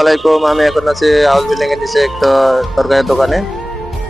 আলাইকুম আমি এখন আছি হাউস বিল্ডিং এর নিচে একটা তরকারির দোকানে।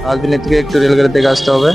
হাউস বিল্ডিং থেকে একটু রেলগেটের দিকে আসতে হবে।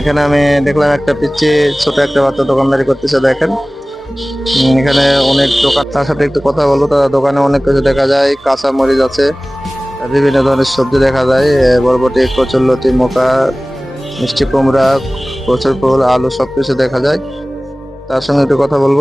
এখানে আমি দেখলাম একটা পিচ্ছি ছোট একটা বাচ্চা দোকানদারি করতেছে দেখেন। এখানে অনেক দোকান তার সাথে একটু কথা বলব। তার দোকানে অনেক কিছু দেখা যায় কাঁচা মরিচ আছে বিভিন্ন ধরনের সবজি দেখা যায় বরবটি কচুরলতি মোকা মিষ্টি কুমড়া কচুর ফুল আলু সবকিছু দেখা যায়। তার সঙ্গে একটু কথা বলব।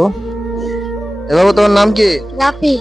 এবার তোমার নাম কি? রাফি।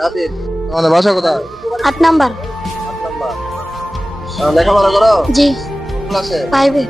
রাবিদ বাসা কোথায়? আট নাম্বার। লেখাপড়া করো? জি। ক্লাসে? ফাইভে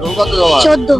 রুম কত তোমার? চোদ্দ।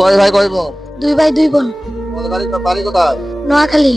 কয় ভাই কয় বোন? দুই ভাই দুই বোন। তোমাদের বাড়ি বাড়ি কোথায়? নোয়াখালী।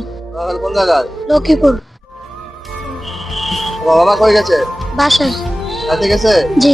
কোন জায়গায়? লক্ষ্মীপুর। তোমার বাবা কই গেছে? বাসায়। রাতে গেছে? জি।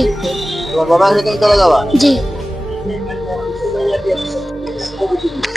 তোমার বাবা আসলে তুমি চলে যাবা? জি।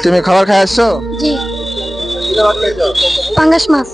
তুমি খাবার খাই আসছো? জি। পাঙ্গাস মাছ।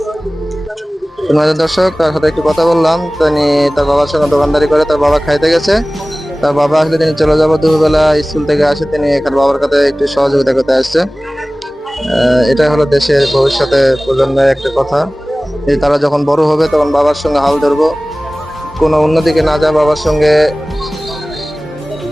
তোমাদের দর্শক, তার সাথে একটু কথা বললাম। তিনি তার বাবার সঙ্গে দোকানদারি করে তার বাবা খাইতে গেছে। তার বাবা আসলে তিনি চলে যাব দুপুরবেলা, স্কুল থেকে আসে তিনি এখানে বাবার কাছে একটু সহযোগিতা করতে আসছে। এটা হলো দেশের ভবিষ্যতে প্রজন্মের একটা কথা। এই তারা যখন বড় হবে, তখন বাবার সঙ্গে হাল ধরবো। কোনো অন্যদিকে না যা, বাবার সঙ্গে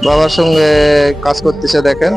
বাবার সঙ্গে কাজ করতেছে দেখেন।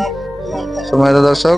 সময় দর্শক।